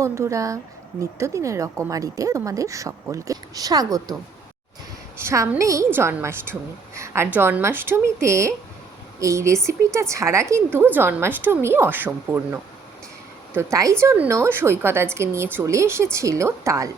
বন্ধুরা, নিত্যদিনের রকমারিতে তোমাদের সকলকে স্বাগত। সামনেই জন্মাষ্টমী, আর জন্মাষ্টমীতে এই রেসিপিটা ছাড়া কিন্তু জন্মাষ্টমী অসম্পূর্ণ। তো তাই জন্য সৈকত আজকে নিয়ে চলে এসেছিল তাল।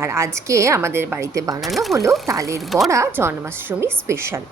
আর আজকে আমাদের বাড়িতে বানানো হলো তালের বড়া জন্মাষ্টমী স্পেশাল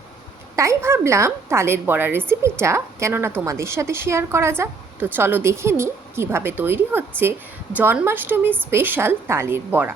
তাই ভাবলাম তালের বড়া রেসিপিটা কেননা তোমাদের সাথে শেয়ার করা যাক। তো চলো দেখে নিই কীভাবে তৈরি হচ্ছে জন্মাষ্টমী স্পেশাল তালের বড়া।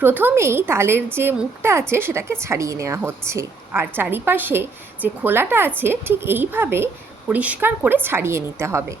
প্রথমেই তালের যে মুখটা আছে সেটাকে ছাড়িয়ে নেওয়া হচ্ছে। আর চারিপাশে যে খোলাটা আছে ঠিক এইভাবে পরিষ্কার করে ছাড়িয়ে নিতে হবে।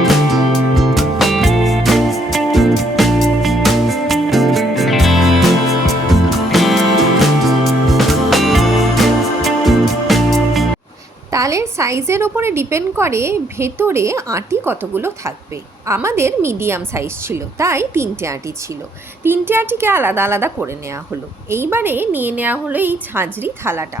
তালের সাইজের ওপরে ডিপেন্ড করে ভেতরে আটি কতগুলো থাকবে। আমাদের মিডিয়াম সাইজ ছিল, তাই তিনটে আটি ছিল। তিনটে আটিকে আলাদা আলাদা করে নেওয়া হলো। এইবারে নিয়ে নেওয়া হলো এই ঝাঁঝরি থালাটা।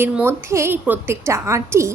এর মধ্যে এই প্রত্যেকটা আটি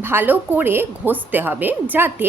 ভালো করে ঘষতে হবে যাতে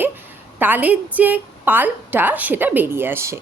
তালের যে পাল্পটা সেটা বেরিয়ে আসে।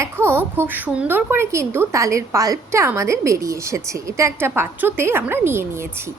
দেখো, খুব সুন্দর করে কিন্তু তালের পাল্পটা আমাদের বেরিয়ে এসেছে। এটা একটা পাত্রতে আমরা নিয়ে নিয়েছি।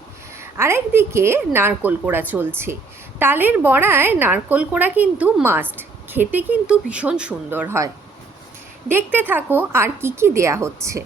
আরেকদিকে নারকোল কোড়া চলছে। তালের বড়ায় নারকোল কোড়া কিন্তু মাস্ট খেতে কিন্তু ভীষণ সুন্দর হয়। দেখতে থাকো আর কি কি দেয়া হচ্ছে।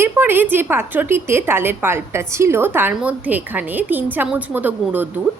এরপরে যে পাত্রটিতে তালের পাল্পটা ছিল, তার মধ্যে এখানে তিন চামচ মতো গুঁড়ো দুধ,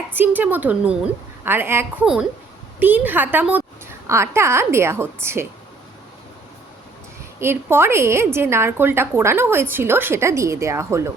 এক চিমটে মতো নুন, আর এখন তিন হাতা মতো আটা দেয়া হচ্ছে। এরপরে যে নারকোলটা কোড়ানো হয়েছিল, সেটা দিয়ে দেয়া হলো।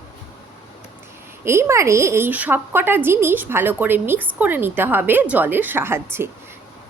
এইবারে এই সব কটা জিনিস ভালো করে মিক্স করে নিতে হবে জলের সাহায্যে।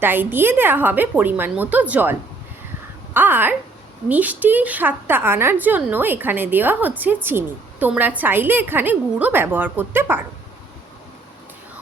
তাই দিয়ে দেওয়া হবে পরিমাণ মতো জল। আর মিষ্টি স্বাদটা আনার জন্য এখানে দেওয়া হচ্ছে চিনি। তোমরা চাইলে এখানে গুঁড়ো ব্যবহার করতে পারো।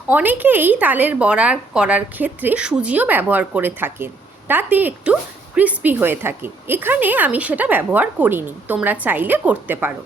অনেকেই তালের বড়া করার ক্ষেত্রে সুজিও ব্যবহার করে থাকেন। তাতে একটু ক্রিস্পি হয়ে থাকে। এখানে আমি সেটা ব্যবহার করিনি, তোমরা চাইলে করতে পারো।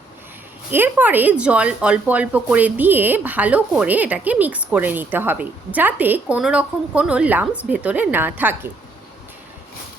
এরপরে জল অল্প অল্প করে দিয়ে ভালো করে এটাকে মিক্স করে নিতে হবে, যাতে কোনো রকম কোনো লাম্পস ভেতরে না থাকে।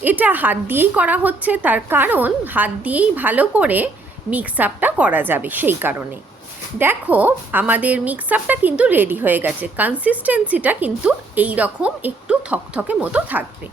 এটা হাত দিয়েই করা হচ্ছে, তার কারণ হাত দিয়েই ভালো করে মিক্স আপটা করা যাবে সেই কারণে। দেখো, আমাদের মিক্স আপটা কিন্তু রেডি হয়ে গেছে। কনসিস্টেন্সিটা কিন্তু এই রকম একটু থকথকে মতো থাকবে।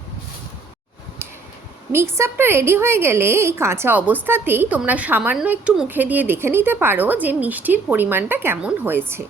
মিক্স আপটা রেডি হয়ে গেলে এই কাঁচা অবস্থাতেই তোমরা সামান্য একটু মুখে দিয়ে দেখে নিতে পারো যে মিষ্টির পরিমাণটা কেমন হয়েছে।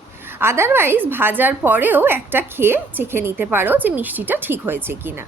আদারওয়াইজ ভাজার পরেও একটা খেয়ে চেখে নিতে পারো যে মিষ্টিটা ঠিক হয়েছে কি না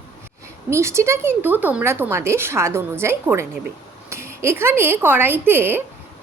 মিষ্টিটা কিন্তু তোমরা তোমাদের স্বাদ অনুযায়ী করে নেবে। এখানে কড়াইতে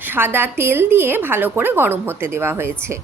সাদা তেল দিয়ে ভালো করে গরম হতে দেওয়া হয়েছে।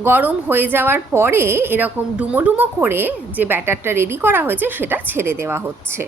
গরম হয়ে যাওয়ার পরে এরকম ডুমো ডুমো করে যে ব্যাটারটা রেডি করা হয়েছে সেটা ছেড়ে দেওয়া হচ্ছে।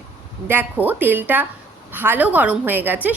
দেখো, তেলটা ভালো গরম হয়ে গেছে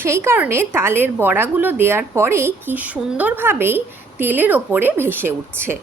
সেই কারণে তালের বড়াগুলো দেওয়ার পরেই কি সুন্দরভাবেই তেলের ওপরে ভেসে উঠছে।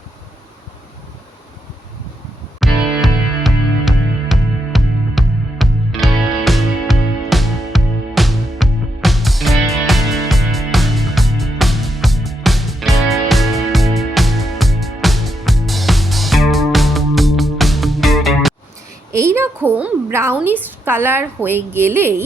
এই রকম ব্রাউনিশ কালার হয়ে গেলেই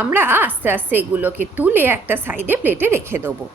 আমরা আস্তে আস্তে এগুলোকে তুলে একটা সাইডে প্লেটে রেখে দেবো।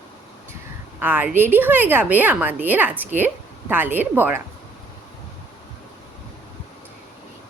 আর রেডি হয়ে যাবে আমাদের আজকের তালের বড়া।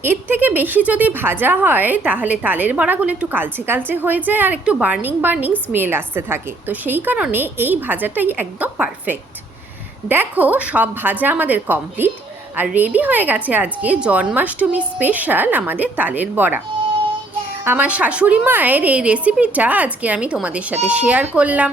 এর থেকে বেশি যদি ভাজা হয়, তাহলে তালের বড়াগুলো একটু কালচে কালচে হয়ে যায় আর একটু বার্নিং বার্নিং স্মেল আসতে থাকে। তো সেই কারণে এই ভাজাটাই একদম পারফেক্ট দেখো সব ভাজা আমাদের কমপ্লিট আর রেডি হয়ে গেছে আজকে জন্মাষ্টমী স্পেশাল আমাদের তালের বড়া। আমার শাশুড়ি মায়ের এই রেসিপিটা আজকে আমি তোমাদের সাথে শেয়ার করলাম।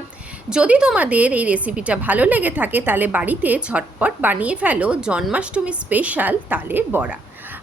যদি তোমাদের এই রেসিপিটা ভালো লেগে থাকে তাহলে বাড়িতে ঝটপট বানিয়ে ফেলো জন্মাষ্টমী স্পেশাল তালের বড়া।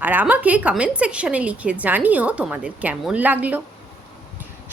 আর আমাকে কমেন্ট সেকশানে লিখে জানিও তোমাদের কেমন লাগল।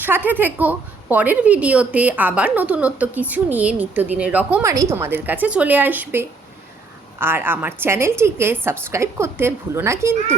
সাথে থেকো, পরের ভিডিওতে আবার নতুনত্ব কিছু নিয়ে নিত্যদিনের রকমারি তোমাদের কাছে চলে আসবে। আর আমার চ্যানেলটিকে সাবস্ক্রাইব করতে ভুলো না কিন্তু।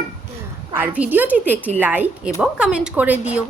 আর ভিডিওটিতে একটি লাইক এবং কমেন্ট করে দিও।